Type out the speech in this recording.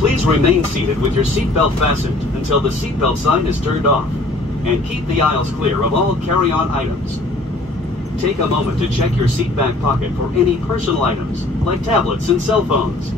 Please remain seated with your seatbelt fastened until the seatbelt sign is turned off. And keep the aisles clear of all carry-on items. Take a moment to check your seat back pocket for any personal items, like tablets and cell phones.